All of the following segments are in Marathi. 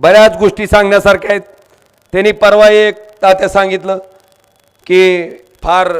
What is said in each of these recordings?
बऱ्याच गोष्टी सांगण्यासारख्या आहेत. त्यांनी परवा एक तात्या सांगितलं की फार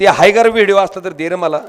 ते हायगर व्हिडिओ असला तर दे रे मला.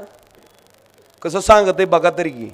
कसं सांगत आहे बघा तरी की.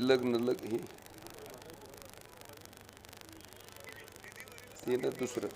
लग्न लग हे. ते ना दुसरं.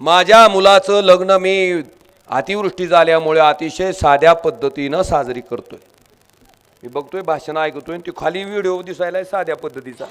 माझ्या मुलाचं लग्न मी अतिवृष्टी झाल्यामुळे अतिशय साध्या पद्धतीनं साजरी करतोय. मी बघतोय भाषण ऐकतोय ती खाली व्हिडिओ दिसायला साध्या पद्धतीचा.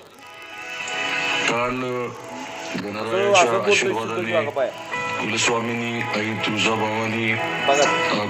कुलस्वामिनी आई तुळजाभवानी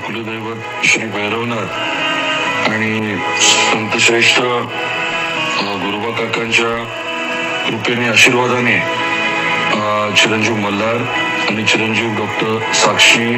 कुलदैवत श्री भैरवनाथ आणि संतश्रेष्ठ गुरुबा काकांच्या कृपेने आशीर्वादाने चिरंजीव मल्हार आणि चिरंजीव डॉक्टर साक्षी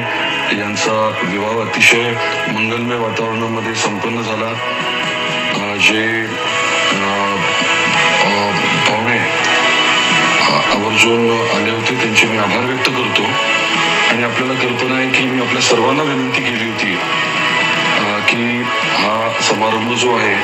यांचा विवाह अतिशय मंगलमय वातावरणामध्ये संपन्न झाला. जे पाहुणे आवर्जून आले होते त्यांचे मी आभार व्यक्त करतो. आणि आपल्याला कल्पना आहे की मी आपल्या सर्वांना विनंती केली होती की हा समारंभ जो आहे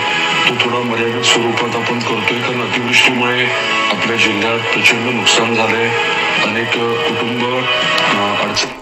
तो थोडा मर्यादित स्वरूपात आपण करतोय कारण अतिवृष्टीमुळे आपल्या जिल्ह्यात प्रचंड नुकसान झालंय. अनेक कुटुंब अडचण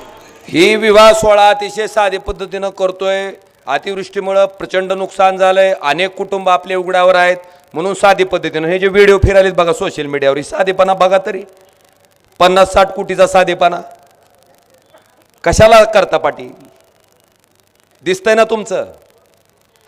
ही विवाह सोहळा अतिशय साधे पद्धतीनं करतोय. अतिवृष्टीमुळं प्रचंड नुकसान झालंय. अनेक कुटुंब आपले उघड्यावर आहेत. म्हणून साधी पद्धतीनं हे जे व्हिडिओ फिरायलेत बघा सोशल मीडियावर ही साधेपणा बघा तरी. पन्नास साठ कोटीचा साधेपणा. कशाला करता पाटील दिसतंय ना तुमचं?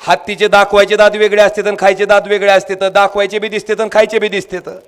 हत्तीचे दाखवायचे दात वेगळे असते तर खायचे दात वेगळे असते तर दाखवायचे बी दिसते तर खायचे बी दिसते तर.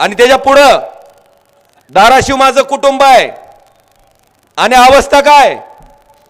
आणि त्याच्या पुढं धाराशिव माझं कुटुंब आहे. आणि अवस्था काय?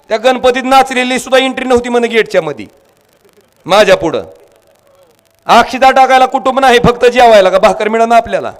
त्या गणपतीत नाचलेली सुद्धा एंट्री नव्हती म्हणे गेटच्या मध्ये माझ्या पुढं. अक्षिदा टाकायला कुटुंब नाही फक्त जेवायला का? भाकर मिळणं आपल्याला.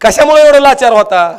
कशामुळे एवढं लाचार होता?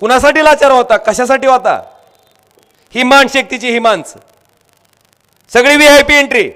कुणासाठी लाचार होता? कशासाठी होता? ही मानशक्तीची ही माणसं. सगळी व्ही आय पी एंट्री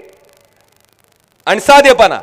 आणि साधेपणा.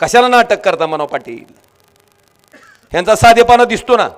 कशाला नाटक करता मनोपाटील? पाटील ह्यांचा साधेपणा दिसतो ना.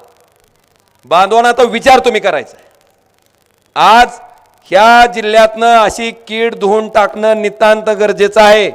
बांधवांना विचार तुम्ही करायचा आज ह्या जिल्ह्यातनं अशी कीड धुवून टाकणं नितांत गरजेचं आहे.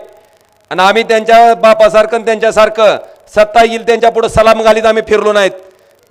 आणि आम्ही त्यांच्या बापासारखं त्यांच्यासारखं सत्ता येईल त्यांच्या पुढे सलाम घालीत आम्ही फिरलो नाहीत.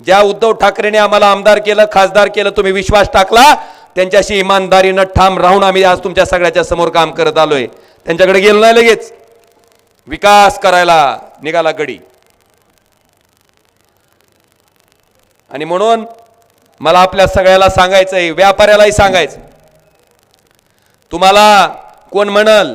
ज्या उद्धव ठाकरेने आम्हाला आमदार केलं खासदार केलं तुम्ही विश्वास टाकला त्यांच्याशी इमानदारीनं ठाम राहून आम्ही आज तुमच्या सगळ्याच्या समोर काम करत आलोय. त्यांच्याकडे गेलो नाही लगेच. विकास करायला निघाला गडी. आणि म्हणून मला आपल्या सगळ्याला सांगायचं आहे व्यापाऱ्यालाही सांगायचं तुम्हाला कोण म्हणल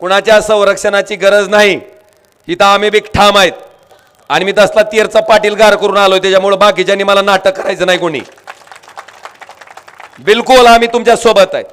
कुणाच्या संरक्षणाची गरज नाही इथं आम्ही बी ठाम आहेत. आणि मी तसला तीरचा पाटील गार करून आलो त्याच्यामुळे बाकीच्यांनी मला नाटक करायचं नाही कोणी. बिलकुल आम्ही तुमच्यासोबत आहे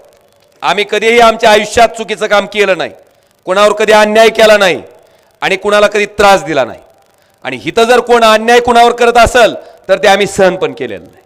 आम्ही कधीही आमच्या आयुष्यात चुकीचं काम केलं नाही. कोणावर कधी अन्याय केला नाही. आणि कुणाला कधी त्रास दिला नाही. आणि हिथं जर कोण अन्याय कुणावर करत असेल तर ते आम्ही सहन पण केलेलं नाही.